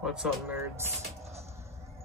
What's up, nerds?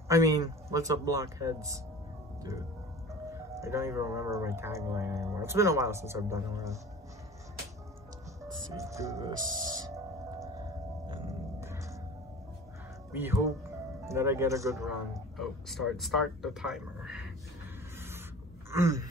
I mean, what's up, blockheads? Dude, I don't even remember my tagline anymore. It's been a while since I've done a run. Let's see, do this. And we hope that I get a good run. Oh, start, start the timer.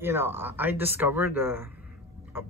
you know, I, I discovered a, a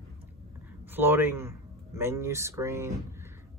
floating menu screen,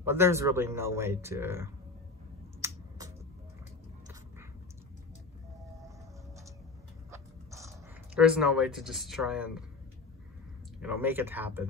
but there's really no way to there's no way to just try and you know make it happen.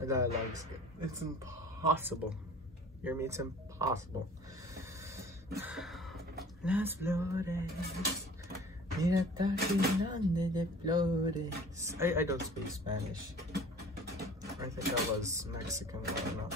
A dialogue skip. It's impossible. Hear me? It's impossible. Las flores. Mira de flores. I, I don't speak Spanish. I think I was Mexican, don't know.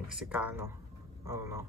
Mexicano. I don't know.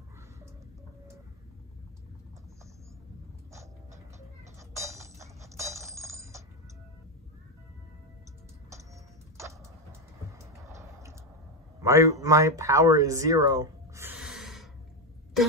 My my power is zero. Yeah,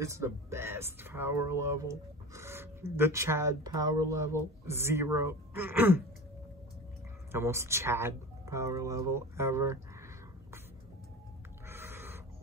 it's the best power level. The Chad power level, zero. the most Chad power level ever.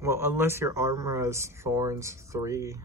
Well, unless your armor has thorns three,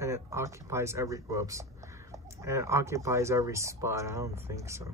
and it occupies every, whoops, and it occupies every spot. I don't think so.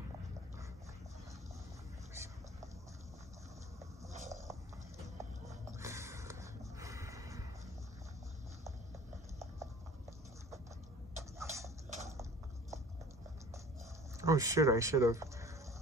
Oh shit, I should have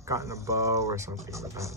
gotten a bow or something with that.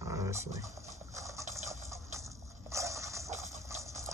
Honestly.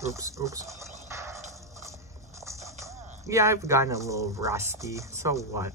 Oops, oops. Yeah, I've gotten a little rusty, so what?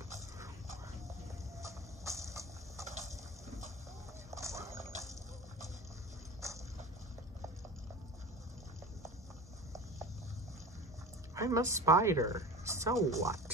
I'm a spider, so what?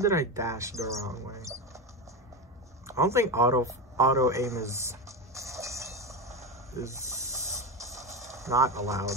Why did I dash the wrong way? I don't think auto auto aim is is not allowed.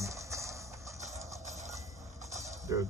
Dude.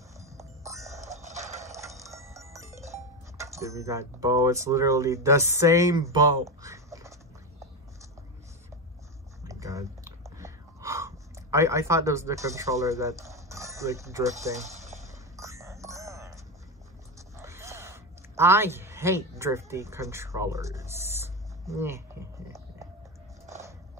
Give me that bow. It's literally the same bow. Oh my god. I, I thought that was the controller that like drifting. I hate drifty controllers.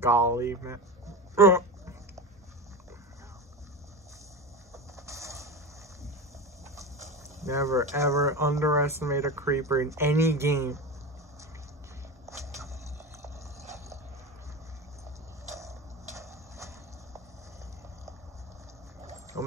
Golly, man. Never ever underestimate a creeper in any game.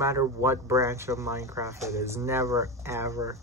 Matter what branch of Minecraft it is, never ever.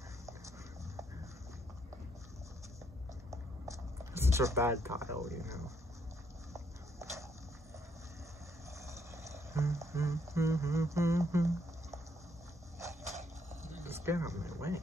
Such a bad tile, you know. Hmm, hmm, hmm, Just get out of my way.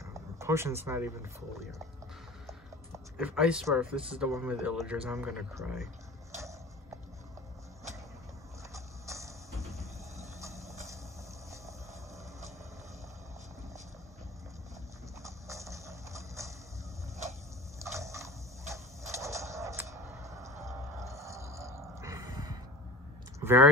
Um, potion's not even full yet. If I swear, if this is the one with villagers, I'm gonna cry.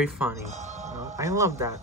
Very funny. I love that.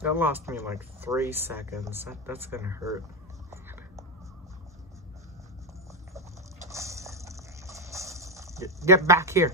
That lost me like three seconds. That, that's gonna hurt. Get, get back here.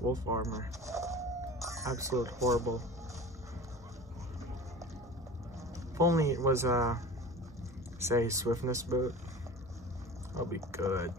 Wolf armor. Absolute horrible. If only it was a, uh, say, swiftness boot. I'll be good.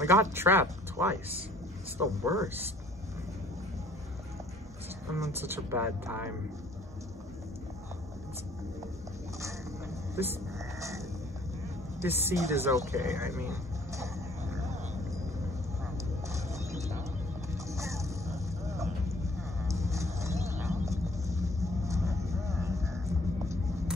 I got trapped twice. It's the worst. I'm in such a bad time. This this seed is okay. I mean,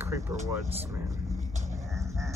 creeper woods, man.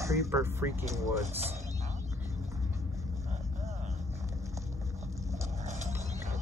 Creeper freaking woods.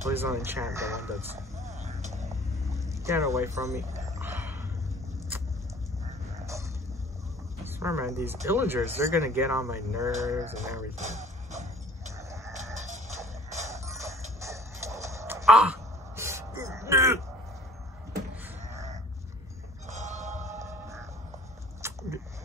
Please don't enchant the one that's... Get away from me. Swear, man, these illagers, they're gonna get on my nerves and everything.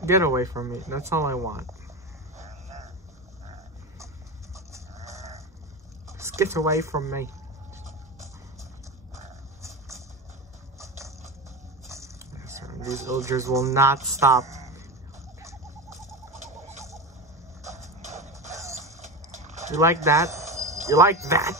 Get away from me. That's all I want. Just get away from me. These villagers will not stop. You like that? You like that?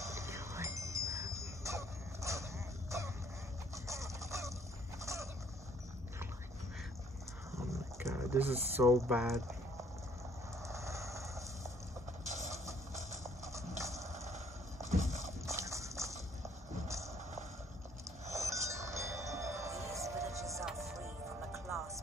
Oh my god, this is so bad.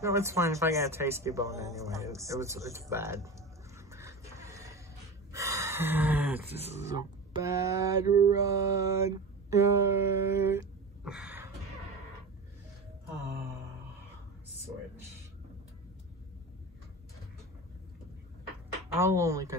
No, it's fine if I get a tasty bone anyway. It, it was, it's bad. this is a bad run. Uh, oh, switch.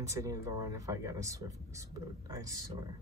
I'll only continue the run if I get a swiftness boot, I swear.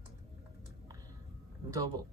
Double.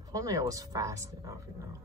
If only I was fast enough, you know.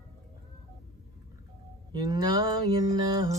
You know, you know.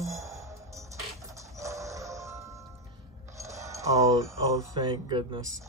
Oh, oh, thank goodness.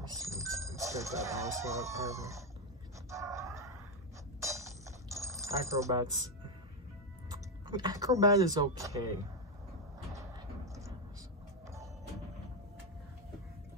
Let's, get that onslaught armor. Acrobats. Acrobat is okay.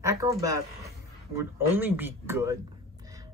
Acrobat would only be good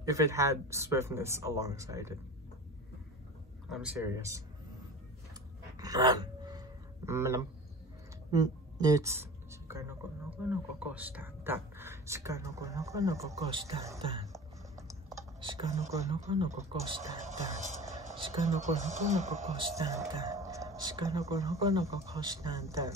if it had swiftness alongside it. I'm serious. It's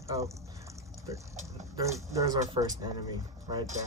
Oh, there, there, there's our first enemy right there.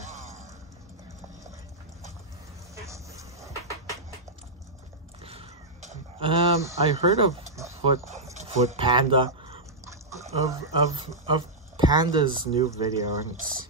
Um, I heard of Foot Foot Panda, of of of Panda's new video, and it's.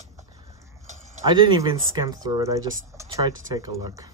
I didn't even skim through it. I just tried to take a look.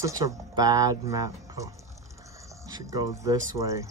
Such a bad map. Oh, should go this way.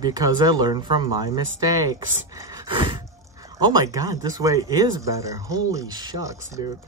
Because I learned from my mistakes. oh my god, this way is better. Holy shucks, dude.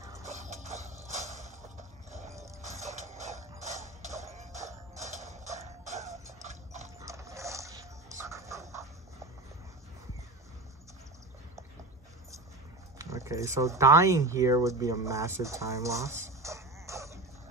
Okay, so dying here would be a massive time loss.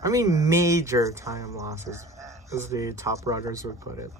I mean major time losses, as the top runners would put it.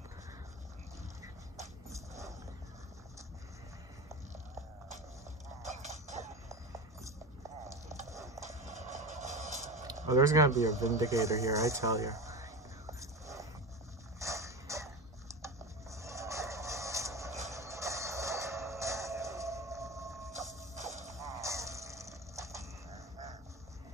Oh, there's gonna be a Vindicator here, I tell you.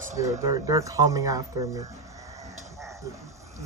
Holy dude. They're, they're coming after me.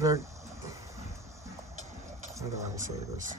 They're... How do I say this?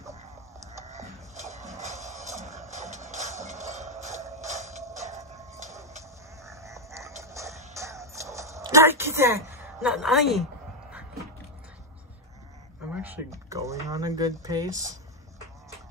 I'm actually going on a good pace,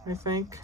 I think.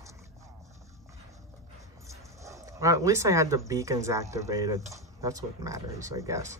Well, at least I had the beacons activated. That's what matters, I guess.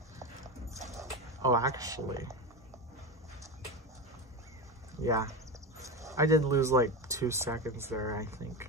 Oh, actually. Yeah. I did lose like two seconds there, I think.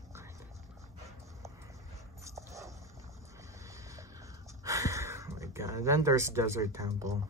oh my god. And then there's Desert Temple.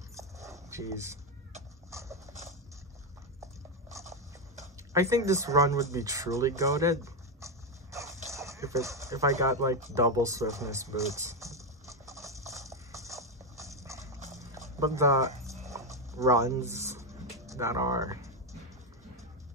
Jeez. I think this run would be truly goaded if it if I got like double swiftness boots. But the runs that are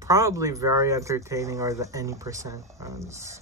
probably very entertaining are the any percent runs.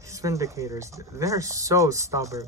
These Vindicators, they're so stubborn.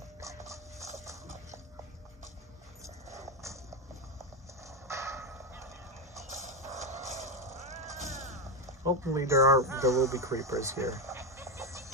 Hopefully there are there will be creepers here.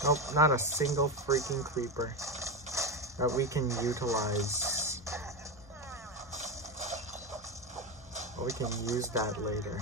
Nope, not a single freaking creeper that we can utilize. We can use that later.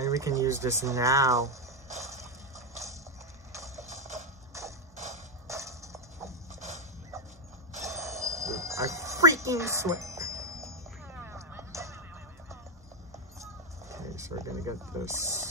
And we can use this now. I freaking sweat. Okay, so we're gonna get this.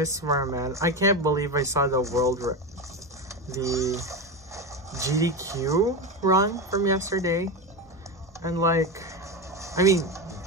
I swear, man, I can't believe I saw the world, the GDQ run from yesterday, and like, I mean,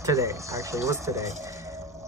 today, actually, it was today.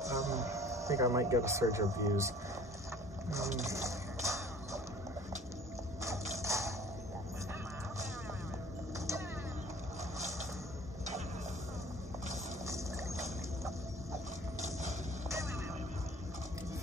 Um, I think I might get a surge of views. Um,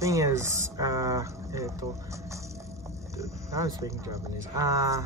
thing is, uh, eto, now I'm speaking Japanese. Uh,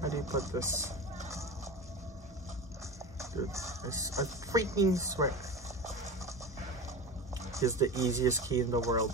how do you put this? Dude, I, I freaking swear. Is the easiest key in the world.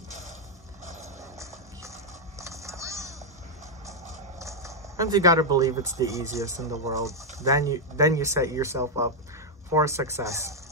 And you gotta believe it's the easiest in the world. Then you then you set yourself up for success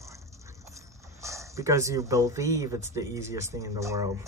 because you believe it's the easiest thing in the world.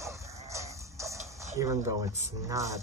Even though it's not.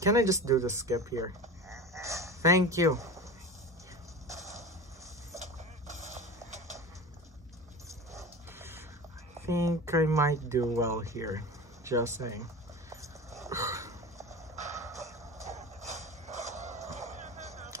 Can I just do the skip here? Thank you. I think I might do well here. Just saying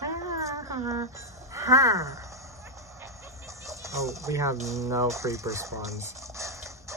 ah, Oh, we have no creeper spawns.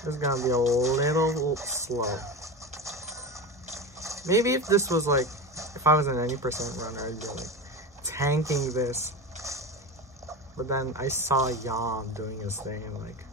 This is gonna be a little slow. Maybe if this was like, if I was an 90% runner, I'd be like tanking this. But then I saw Yam doing his thing and like,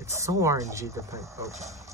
it's so RNG dependent. Okay. Oh.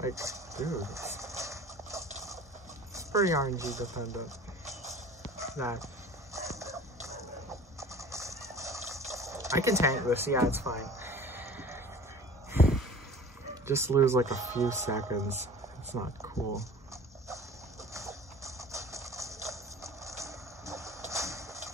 Like, dude. It's pretty RNG dependent. That. I can tank this, yeah, it's fine. Just lose like a few seconds. It's not cool.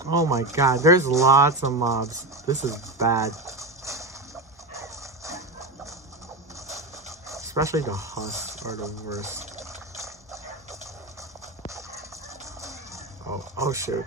Oh my god, there's lots of mobs. This is bad. Especially the husks are the worst. Oh, shoot.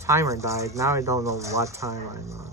Timer died. Now I don't know what time I'm on.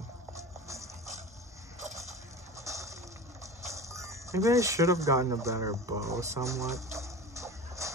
Maybe I should have gotten a better bow somewhat.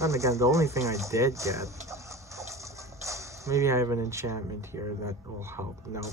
And again, the only thing I did get. Maybe I have an enchantment here that will help. Nope.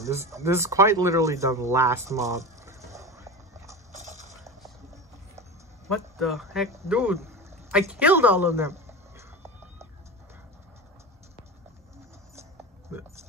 This this is quite literally the last mob. What the heck, dude? I killed all of them.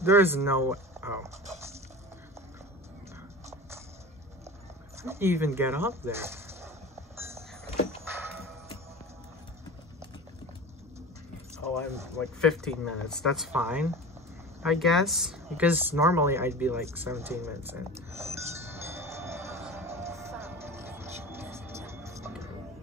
There is no oh. even get up there? Oh, I'm like 15 minutes. That's fine, I guess. Because normally I'd be like 17 minutes in.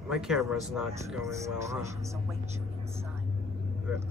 My camera's not going well, huh?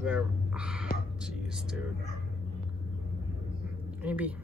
They're jeez, dude. Maybe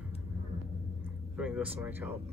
doing this might help.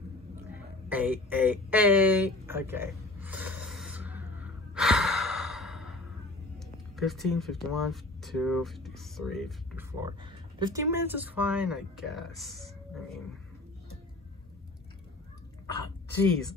A, A, A. Okay. 15, 51, 52, 53, 54. 15 minutes is fine, I guess. I mean, oh, jeez.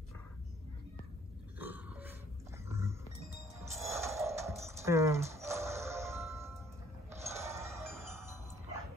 Um,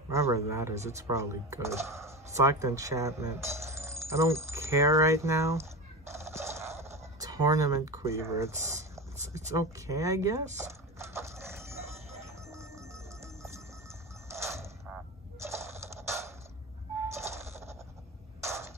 wherever that is, it's probably good. Select enchantment. I don't care right now. Torment Quiver. It's, it's, it's okay, I guess.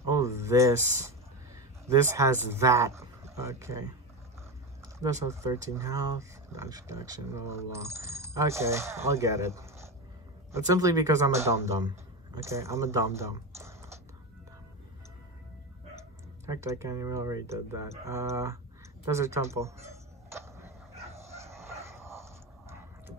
Oh, this. This has that. Okay. This has 13 health. Dodge reduction, blah, blah, blah. Okay, I'll get it. But simply because I'm a dum-dum. Okay, I'm a dum-dum. Cacti Canyon, we already did that. Uh, Desert Temple.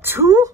Two?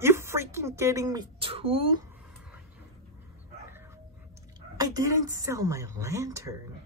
You freaking kidding me? Two? Didn't sell my lantern.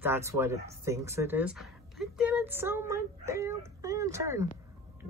That's what it thinks it is. I didn't sell my damn lantern.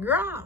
Grah.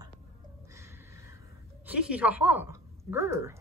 Hee hee ha ha. Grr.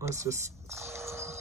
Let's just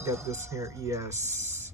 get this here. Yes.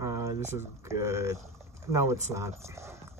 Uh, this is good. No, it's not.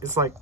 It's like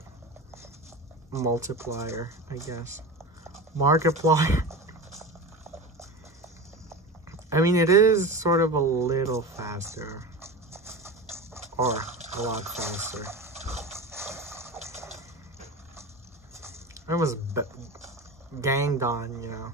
multiplier, I guess. Markiplier. I mean, it is sort of a little faster. Or a lot faster. I was ganged on, you know.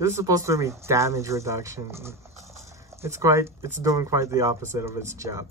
This is supposed to be damage reduction. It's quite, it's doing quite the opposite of its job.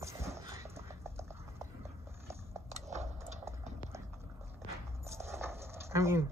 I mean,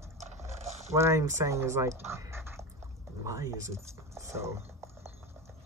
what I'm saying is like, why is it so,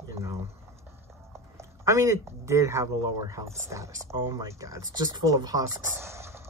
you know? I mean, it did have a lower health status. Oh my god, it's just full of husks.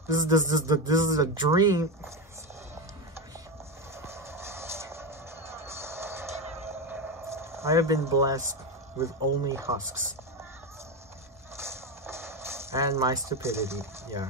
This is this, this, this is a dream. I have been blessed with only husks. And my stupidity, yeah.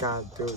God, dude.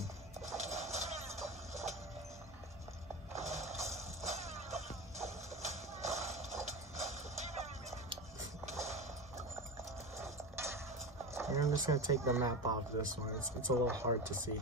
I'm just gonna take the map off this one. It's, it's a little hard to see.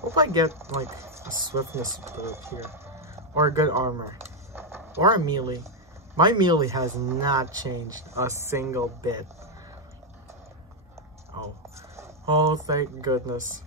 Hope I get like a swiftness build here. Or a good armor. Or a melee. My melee has not changed a single bit. Oh. Oh, thank goodness.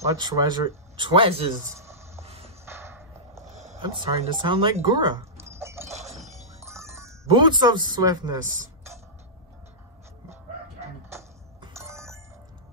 What treasure? Treasures! I'm starting to sound like Gura. Boots of Swiftness.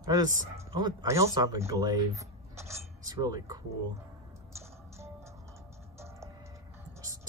That is Oh, I also have a glaive. It's really cool.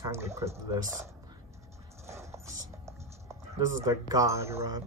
Time to equip this. This is the god rod.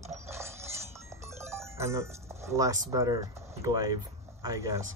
And the less better glaive, I guess.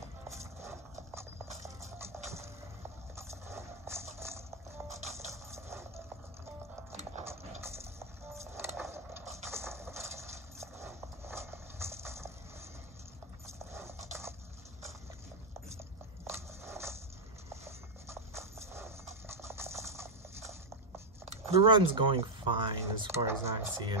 Run's going fine as far as I see it.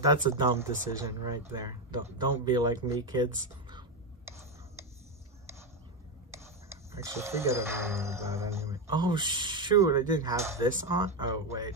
That's a dumb decision right there. Don't don't be like me, kids. Actually, forget about that anyway. Oh shoot, I didn't have this on. Oh wait.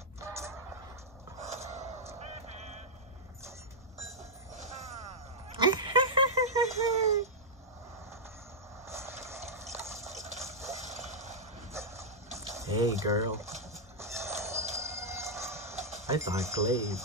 Thought Glaive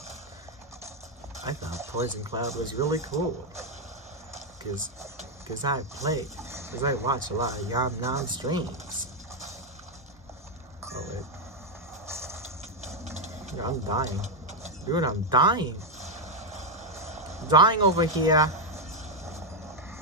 I thought Poison Cloud was really cool. Cause, cause I play, cause I watch a lot of Yam Nam streams. Oh. Yeah, I'm dying. Dude, I'm dying. Dying over here.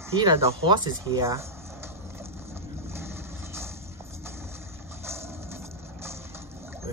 Peter, the horse is here.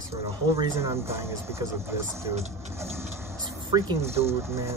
Swear, the whole reason I'm dying is because of this dude This freaking dude, man.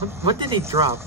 What, what did he drop?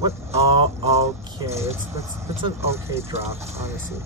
What? Oh, okay. It's an okay drop, honestly.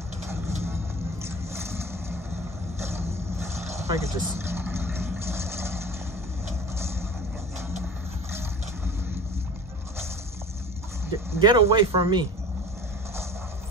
If I could just. Get, get away from me.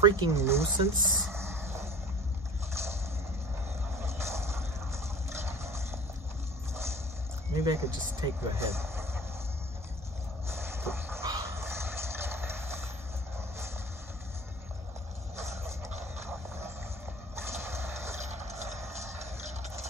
Freaking nuisance. Maybe I could just take the head.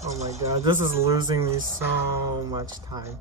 Oh my god, this is losing me so much time.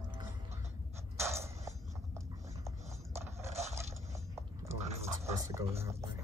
Oh, I'm not supposed to go that way.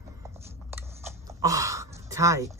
Ah, oh, tight.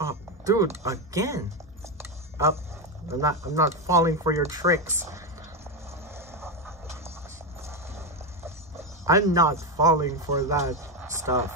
Oh, dude, again. Up. I'm not I'm not falling for your tricks. I'm not falling for that stuff.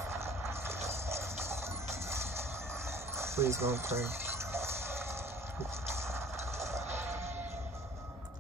Please don't turn.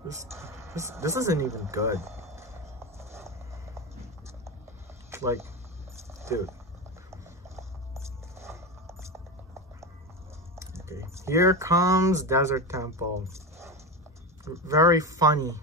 This this this isn't even good. Like, dude. Here comes Desert Temple. Very funny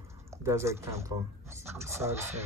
Desert Temple. To say.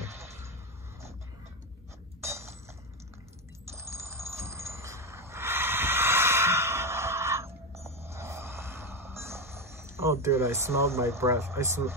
Oh, dude, I smelled my breath. I sm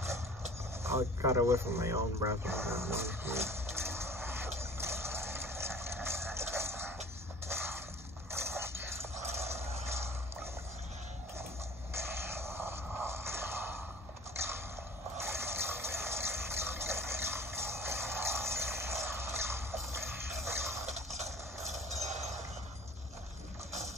I got a whiff of my own breath on that one.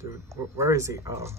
Dude, where Oh.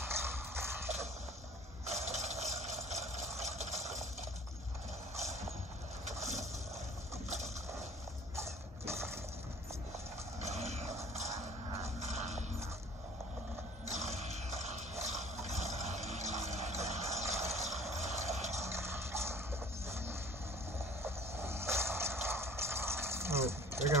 Oh, they're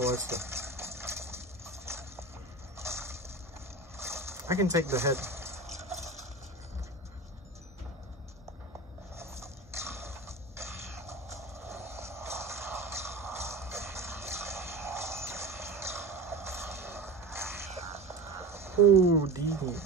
the... I can take the head. Ooh, dude.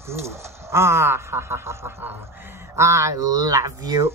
Ah, ha, ha, ha, ha, ha. I love you.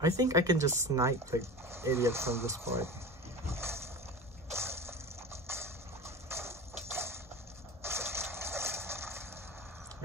I think I can just snipe the idiot from this point.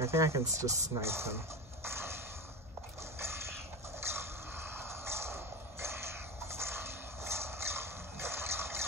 I think I can just snipe him.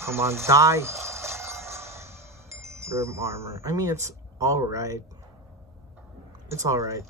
Come on, die! Grim armor. I mean, it's alright. It's alright.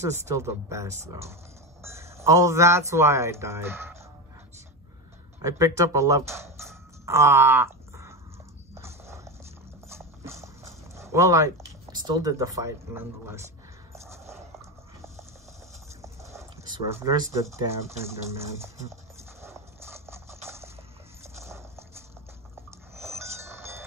This is still the best though. Oh, that's why I died. I picked up a level. Ah. Well, I still did the fight nonetheless. I swear, there's the damn Enderman.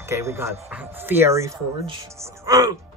Okay, we got Fiery Forge.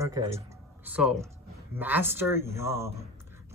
okay, so Master Young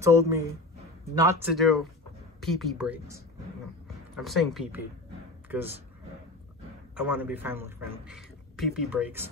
told me not to do PP breaks. I'm saying PP because I want to be family friendly. PP breaks.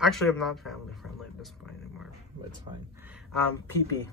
Actually, I'm not family friendly at this point anymore. That's fine. Um, PP.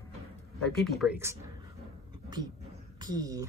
My PP breaks. P P.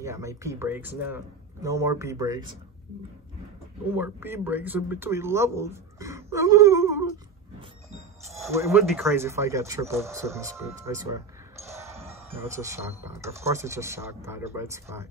Yeah, my P breaks. No, no more P breaks. No more P breaks in between levels. it would be crazy if I get triple certain speeds. I swear. No, it's a shock powder. Of course, it's a shock powder, but it's fine.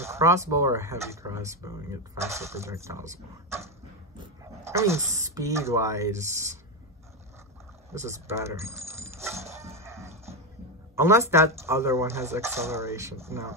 A crossbow or a heavy crossbow and get faster projectiles more. I mean, speed-wise, this is better. Unless that other one has acceleration. No.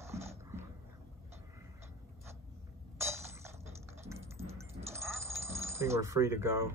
I think we're free to go.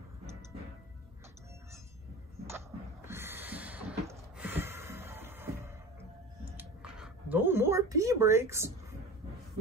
No more pee breaks.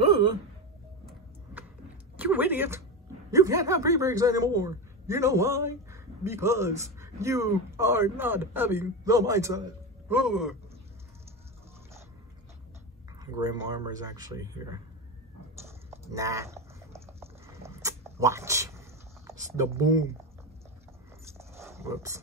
Uh, you idiot. You can't have pee breaks anymore. You know why? Because you are not having the mindset. Uh. Grim armor is actually here. Nah. Watch. It's the boom. Whoops.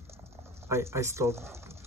I, I stole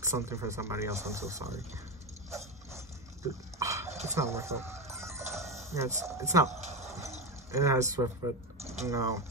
something from somebody else. I'm so sorry. Ah, it's not worth it. Yeah, it's, it's not. It has Swift, but no.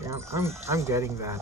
Yeah, I'm I'm getting that.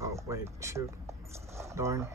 Oh wait, shoot. Darn.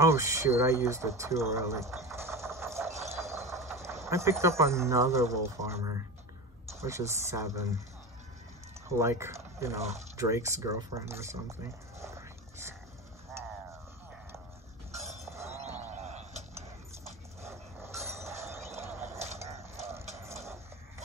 Oh shoot, I used it too early. I picked up another wolf armor, which is seven. Like, you know, Drake's girlfriend or something.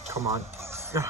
Come on.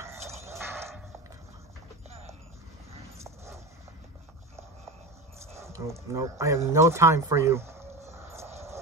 Nope, nope. I have no time for you.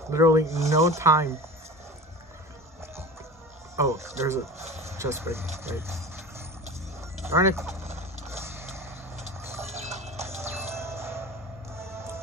Literally no time. Oh, there's a chest break. Wait. Darn it.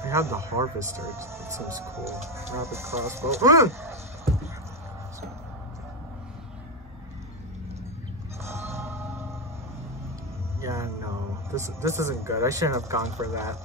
I have the harvester. That seems cool. Rapid crossbow. Uh! Yeah, no. This this isn't good. I shouldn't have gone for that.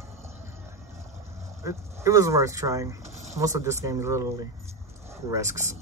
It, it was worth trying. Most of this game is literally risks.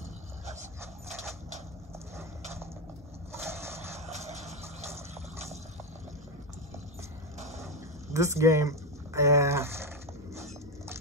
this game, uh,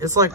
it's like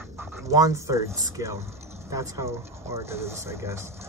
one third skill. That's how hard it is, I guess.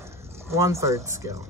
One third skill.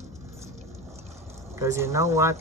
Because you know what?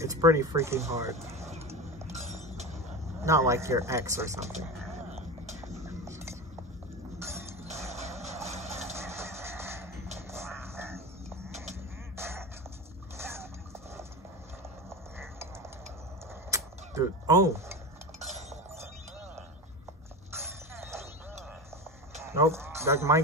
It's pretty freaking hard. Not like your ex or something.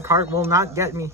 Cart will not get me.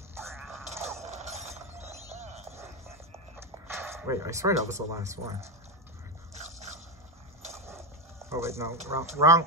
Wait, I swear that was the last one. Oh wait, no, wrong, wrong.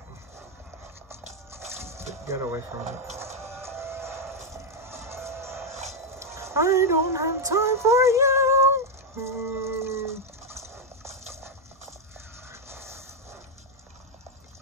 Get away from me. I don't have time for you. Hmm.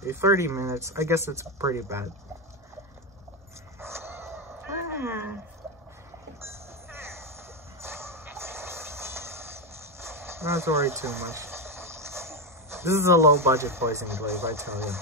Okay, 30 minutes. I guess it's pretty bad. Not to worry too much. This is a low budget poison glaive, I tell you.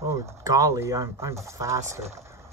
Oh golly, I'm I'm faster.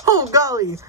Oh golly!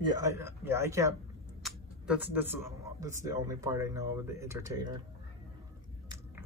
Yeah, I, yeah, I can't. That's that's that's the only part I know of the entertainer.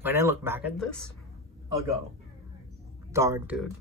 When I look back at this, I'll go, darn dude,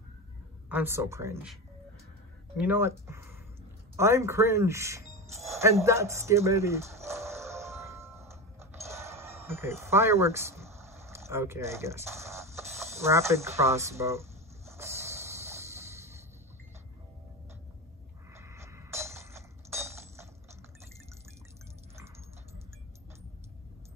I'm so cringe. You know what? I'm cringe, and that's Skibidi. Okay, fireworks. Okay, I guess. Rapid crossbow.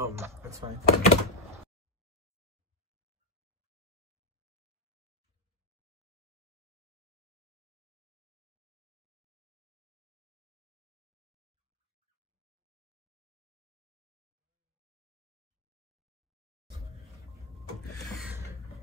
Oh, that's fine.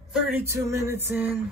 Thirty-two minutes in.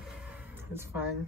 It's fine.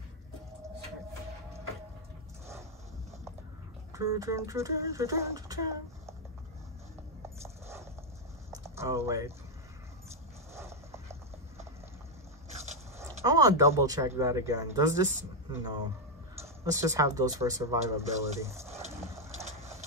Oh, wait. I want to double check that again. Does this... No. Let's just have those for survivability.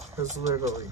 Because literally,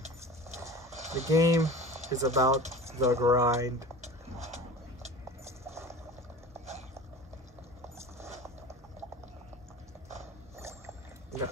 the game is about the grind.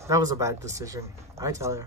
That, was a bad decision, I tell you.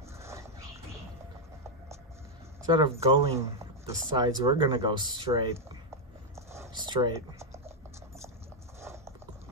Instead of going the sides. We're gonna go straight. Straight.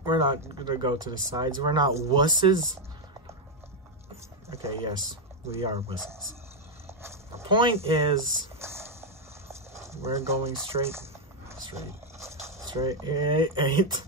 We're not gonna go to the sides. We're not wusses. Okay, yes, we are wusses. The point is, we're going straight, straight, straight, eight, eight.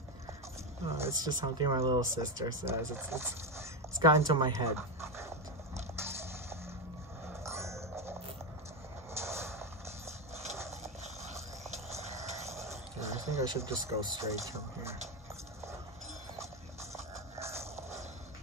Oh, it's just something my little sister says. It's, it's, it's got into my head. Think I should just go straight from here.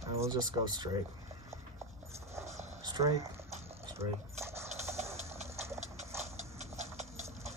I will just go straight. Straight, straight.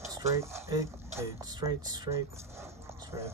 Straight, eight, eight, straight, straight, straight.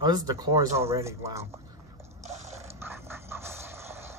Oh, this is the cores already, wow.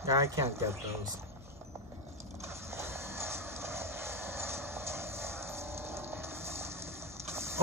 Yeah, I can't get those.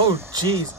Oh, jeez.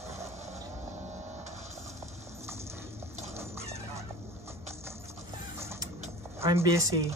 I'm busy.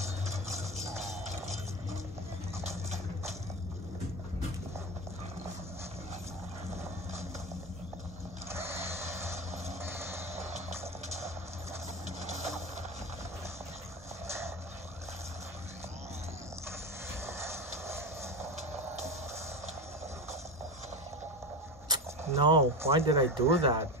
No, why did I do that?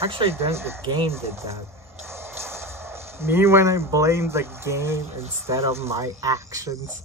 Actually, then the game did that. Me when I blame the game instead of my actions.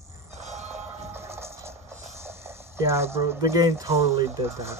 Yeah, bro, the game totally did that.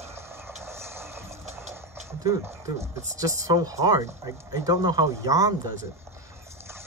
Dude, dude, it's just so hard. I, I don't know how Jan does it.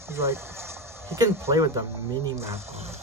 He's like, he can play with the mini-map on it.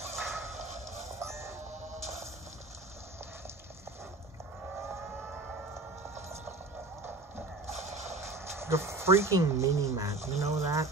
The freaking mini-map, you know that?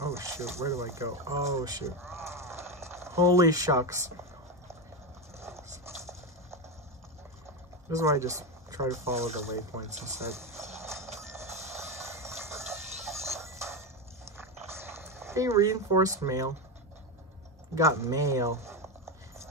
Oh shoot, where do I go? Oh shoot. Holy shucks. This is why I just try to follow the waypoints instead. Hey, reinforced mail. Got mail.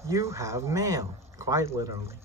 You have mail. Quite literally.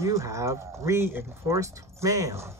You have reinforced mail.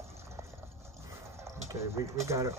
Okay, we, we gotta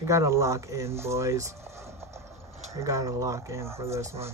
we gotta lock in, boys. We gotta lock in for this one.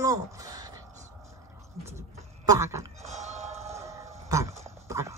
No. Baga. Baga. Baga.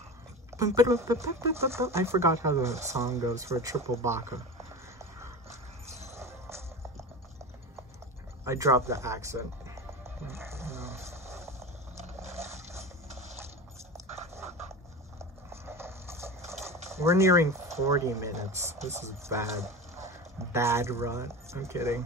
I forgot how the song goes for a triple baka. I dropped the accent. We're nearing 40 minutes. This is bad. Bad run. I'm kidding.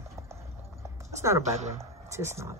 It's not a bad run. It's just not.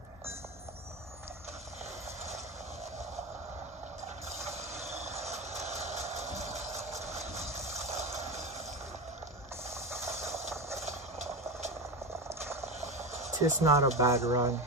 Just not a bad run.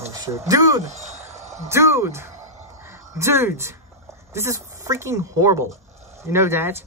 Oh shit. Dude! Dude! Dude! This is freaking horrible. You know that?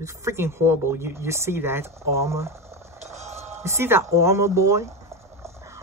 It's freaking horrible. You you see that armor? You see that armor, boy?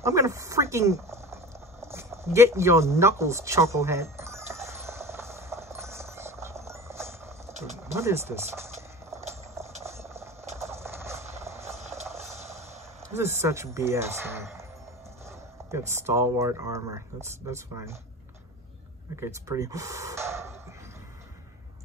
I'm gonna freaking get your knuckles, chucklehead. What is this? This is such BS, man. Got stalwart armor. That's that's fine. Okay, it's pretty.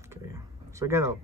okay, so I get a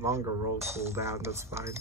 longer roll cooldown. That's fine.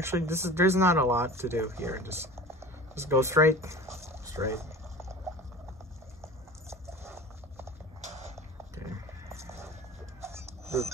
Actually, this is there's not a lot to do here. Just just go straight, straight. Okay. The,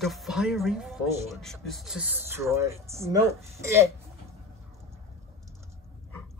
the fiery forge is destroyed. No.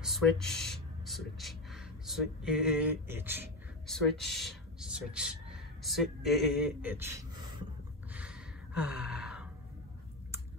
switch, switch, switch, switch, switch, switch. Eh, eh, eh, ah.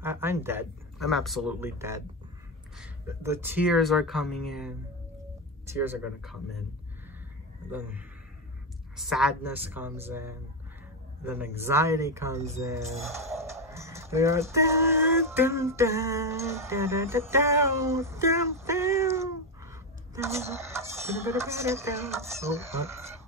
I, I'm dead. I'm absolutely dead. The, the tears are coming in. Tears are gonna come in. Then sadness comes in. Then anxiety comes in. They are oh.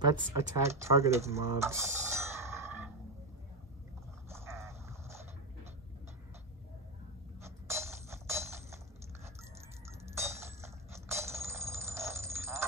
Let's attack targeted mobs.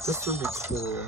This would be cool.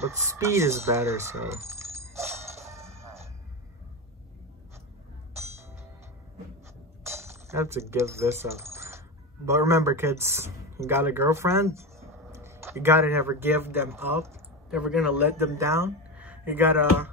But speed is better, so. I have to give this up. But remember, kids, you got a girlfriend? You gotta never give them up. Never gonna let them down. You gotta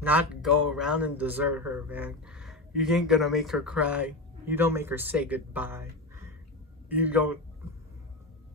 not go around and desert her, man. You ain't gonna make her cry. You don't make her say goodbye. You don't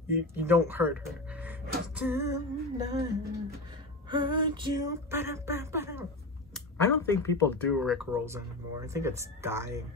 you, you don't hurt her. I don't think people do Rick rolls anymore. I think it's dying.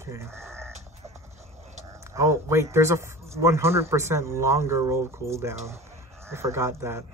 Okay. Oh, wait, there's a 100% longer roll cooldown. I forgot that.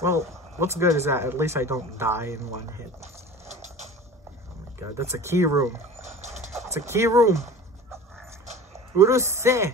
Well, what's good is that at least I don't die in one hit. Oh my god, that's a key room. It's a key room. Uruse.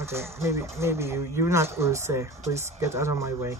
Okay, maybe, maybe you, you not Urse. Please get out of my way.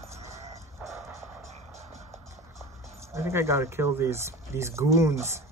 I think I gotta kill these, these goons.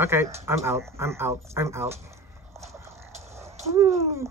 Okay, I'm out, I'm out, I'm out. Woo.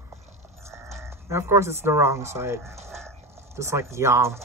Of course it's the wrong side. Just like Yom.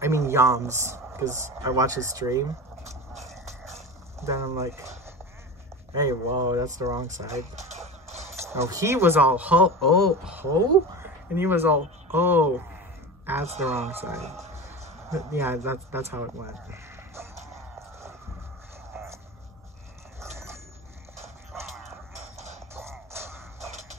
I mean Yams, because I watch his stream. Then I'm like, hey, whoa, that's the wrong side. Oh, he was all ho, oh, ho? And he was all, oh, that's the wrong side. Yeah, that's, that's how it went.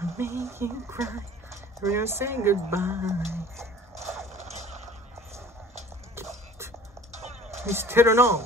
I'll make you cry. We're saying goodbye. Mr. No.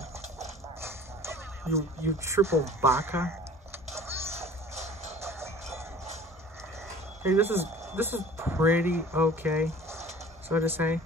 You you triple baka. Hey, this is this is pretty okay, so to say.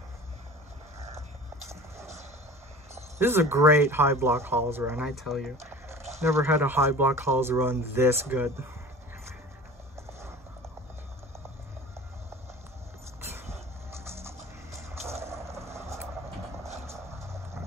This is a great Highblock Halls run, I tell you. Never had a Highblock Halls run this good.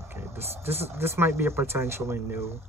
Okay, this this this might be a potentially new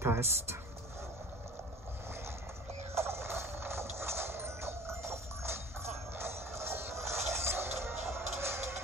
test.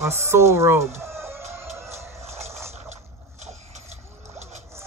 A soul robe.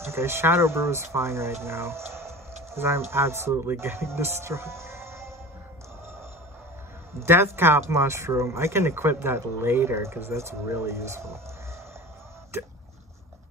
Okay, Shadow Brew is fine right now. Because I'm absolutely getting destroyed. Death Cap Mushroom. I can equip that later because that's really useful.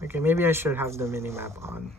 Okay, maybe I should have the mini-map on.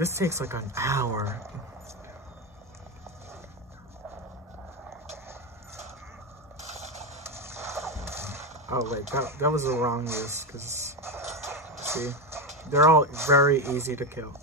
This takes like an hour. Oh wait, that, that was the wrong use, because, see, they're all very easy to kill.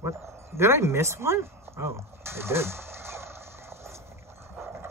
What? Did I miss one? Oh, I did.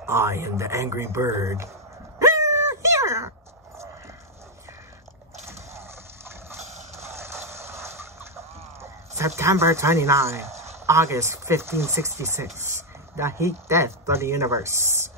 I am the angry bird. Here! September 29, August 1566. The heat death of the universe.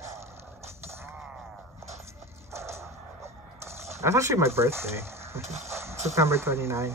That's actually my birthday. September 29.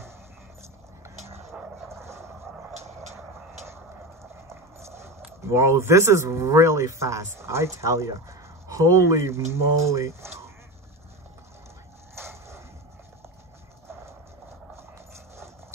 Whoa, this is really fast. I tell you. Holy moly.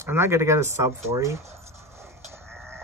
I'm not gonna get a sub 40.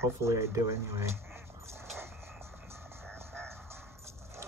Hopefully I do anyway.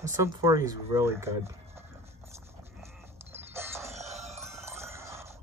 Sub 40 is really good.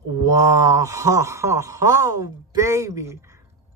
Wow, ha ha ha, baby.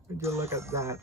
Would you look at that?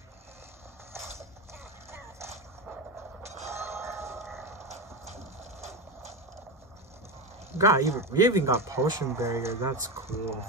God, even, we even got potion barrier. That's cool.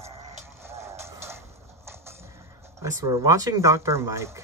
I swear, watching Dr. Mike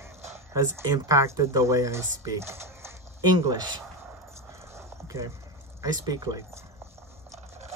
has impacted the way I speak. English. Okay. I speak like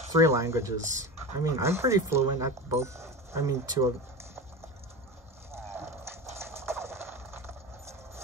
three languages. I mean, I'm pretty fluent at both. I mean, two of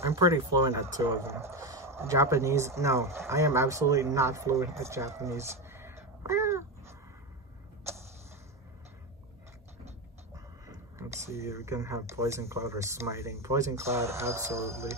I'm pretty fluent at two of them. Japanese, no, I am absolutely not fluent at Japanese. Let's see, we can have Poison Cloud or Smiting. Poison Cloud, absolutely.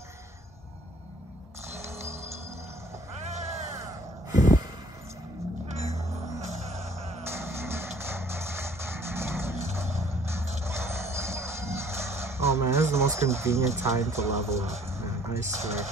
Oh man, this is the most convenient time to level up, man, I swear.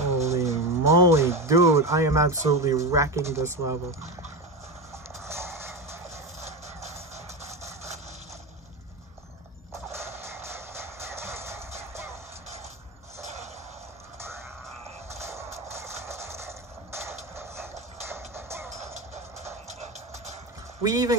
Holy moly, dude, I am absolutely wrecking this level.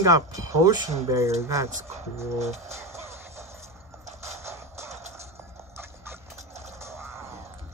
Got potion barrier. That's cool.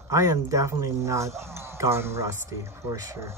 I am definitely not gone rusty, for sure.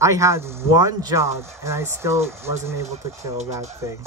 I had one job and I still wasn't able to kill that thing.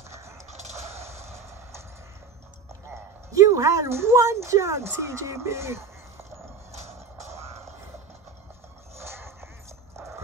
You had one job, TGB!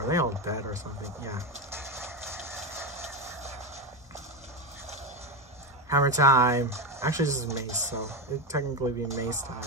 They all dead or something? Yeah. Hammer time. Actually, this is mace, so it technically be mace time.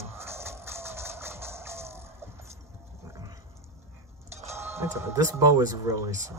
This bow is really slow.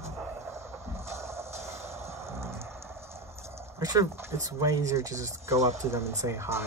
Actually, it's way easier to just go up to them and say hi.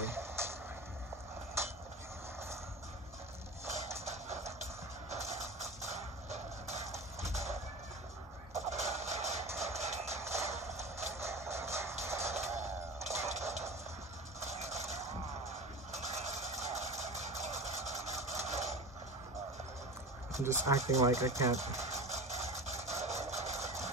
I'm just acting like I can't.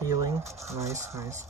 Healing. Nice, nice.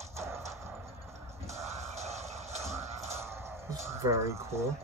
Very cool.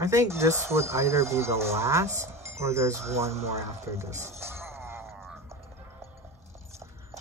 I think this would either be the last or there's one more after this.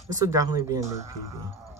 This would definitely be a new PB.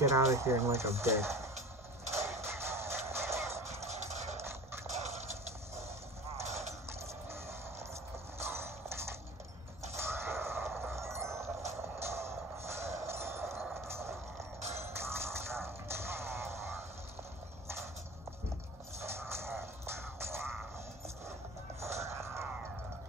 Get out of here in like a bit.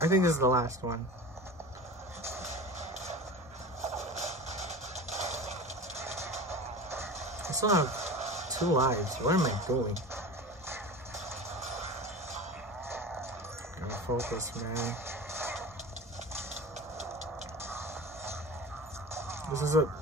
I think this is the last one. Still have two lives. What am I doing? Gotta focus, man. This is a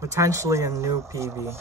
potentially a new PB.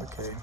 Okay.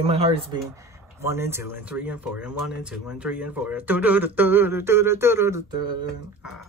Okay, my heart is beating one and two and three and four and one and two and three and four.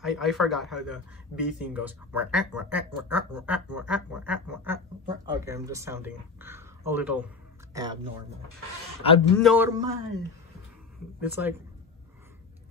I, I forgot how the B theme goes. Okay, I'm just sounding a little abnormal. Abnormal. It's like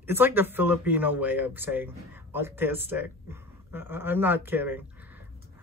it's like the Filipino way of saying autistic. I'm not kidding.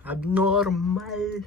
Abnormal.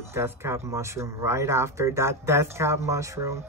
A death cap mushroom right after that death cap mushroom.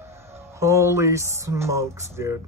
Holy smokes, dude.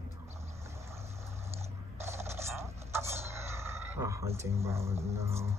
Oh, hunting bro, no.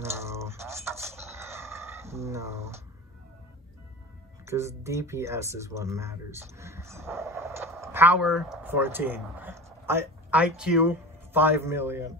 No. No. Because DPS is what matters. Power 14. I IQ 5 million.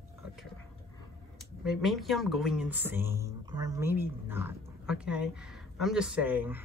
Maybe I'm going insane or maybe not, okay? I'm just saying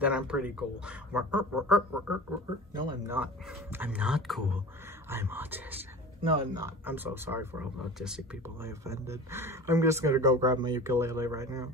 that I'm pretty cool. No, I'm not. I'm not cool. I'm autistic. No, I'm not. I'm so sorry for all the autistic people I offended. I'm just gonna go grab my ukulele right now.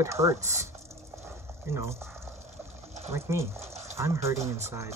It hurts. You know, like me. I'm hurting inside.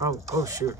Oh, oh shoot.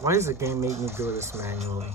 Why does the game make me do this manually?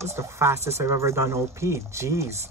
This is the fastest I've ever done OP. Jeez.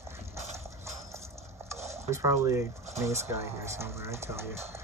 There's probably a mace guy here somewhere, I tell you.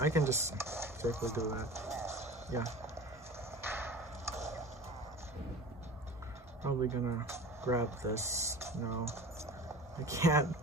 I can just directly do that. Yeah. Probably gonna grab this. No, I can't.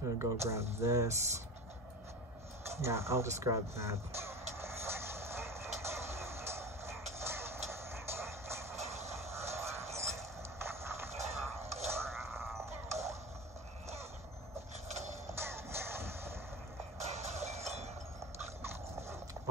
I'm gonna go grab this. Yeah, I'll just grab that.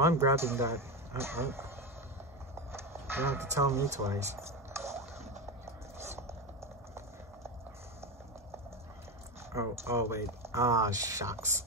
While I'm grabbing that, I, I, you don't have to tell me twice. Oh, oh wait. Ah, shucks.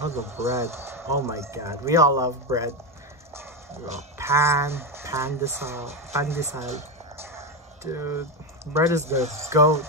Oh, the bread. Oh my god. We all love bread. Pan, pan de sal, pan de sal. Dude. Bread is the goat.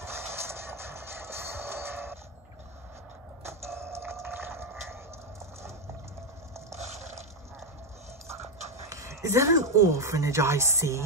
Is that an orphanage I see?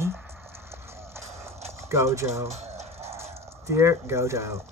Gojo. Dear Gojo.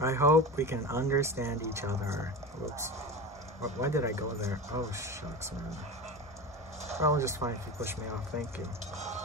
I hope we can understand each other. Whoops. Why did I go there? Oh, shucks, man. Probably just fine if you push me off. Thank you.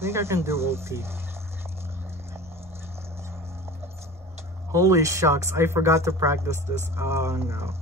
Think I can do OP. Holy shucks, I forgot to practice this. Oh no.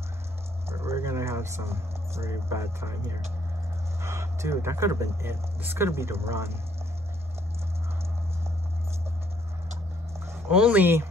We're gonna have some very bad time here. Dude, that could have been it. This could been the run. Only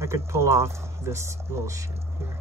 I could pull off this little shit here.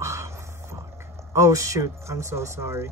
Oh, fuck. Oh, shoot. I'm so sorry.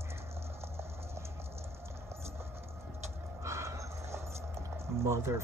Mother.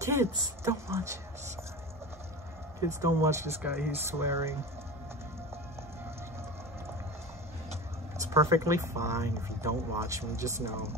Kids, don't watch this. Kids, don't watch this guy. He's swearing. It's perfectly fine if you don't watch me. Just know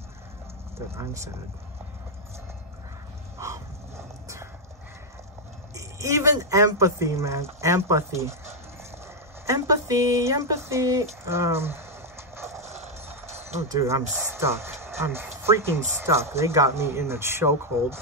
that I'm sad. Even empathy, man. Empathy. Empathy, empathy. Um. Oh, dude, I'm stuck. I'm freaking stuck. They got me in a chokehold.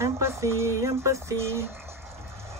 Empathy, empathy.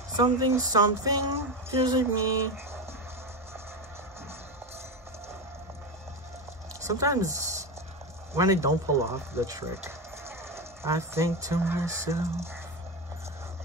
Something, something gives it me. Sometimes when I don't pull off the trick, I think to myself,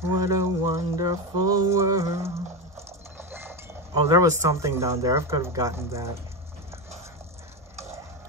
what a wonderful world. Oh, there was something down there. I could have gotten that.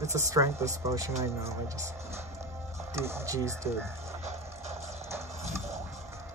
It's a strengthless potion, I know. I just... Dude, jeez, dude.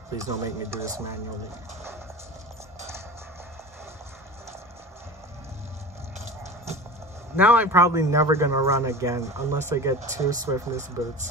Please don't make me do this manually. Now I'm probably never gonna run again unless I get two swiftness boots.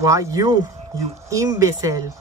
Why you, you imbecile?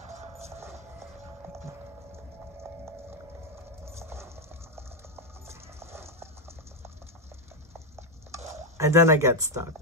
And then I get stuck.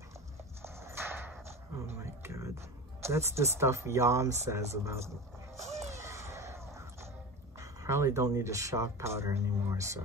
Oh my god. That's the stuff Yam says about me. Probably don't need a shock powder anymore, so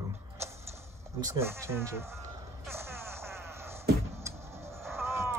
I'm just gonna change it.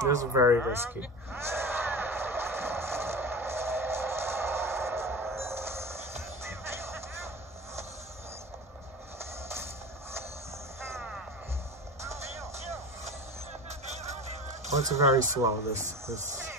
This is very risky. Very slow, this, this.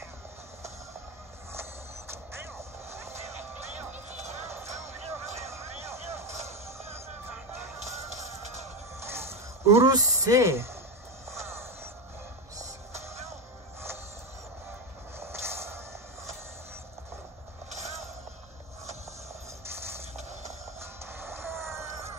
Uruse.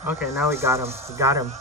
Okay, now we got him. We got him.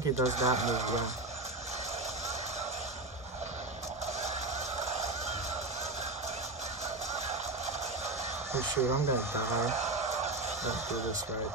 think it does that move well. Oh shoot, I'm gonna die. Don't do this right.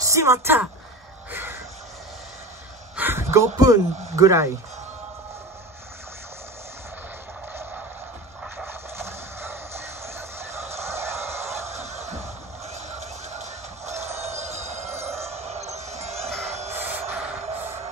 Shimata! 5分ぐらい。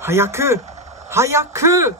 早く早く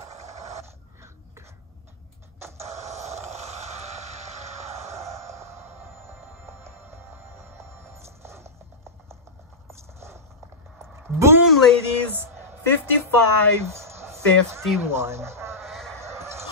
55 51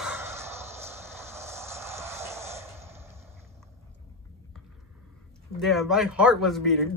Yeah, my heart was beating.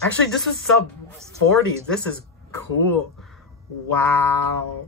Actually, this is sub 40. This is cool. Wow.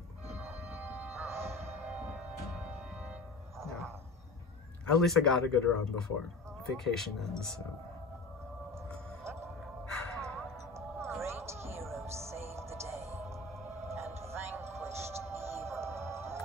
At least I got a good run before vacation ends. So.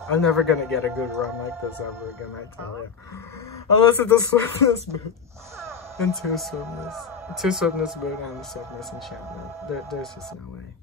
I'm never gonna get a good run like this ever again, I tell you. Unless it's a swiftness boot. And two swiftness. Two swiftness boot and the swiftness enchantment. There, there's just no way.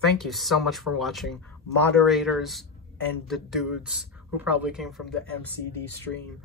Thank you so much for watching. Moderators and the dudes who probably came from the MCD stream.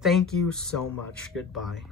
Thank you so much. Goodbye.